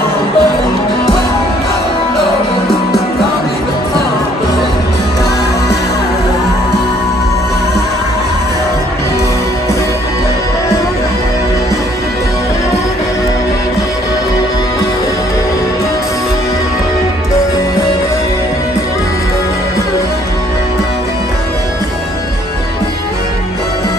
Música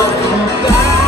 broken back